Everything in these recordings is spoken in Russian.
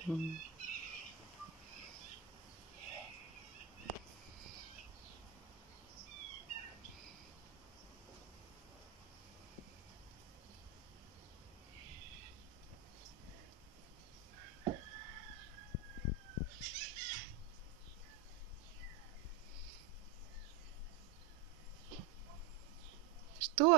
Что,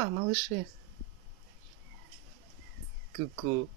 малыши? Ку-ку.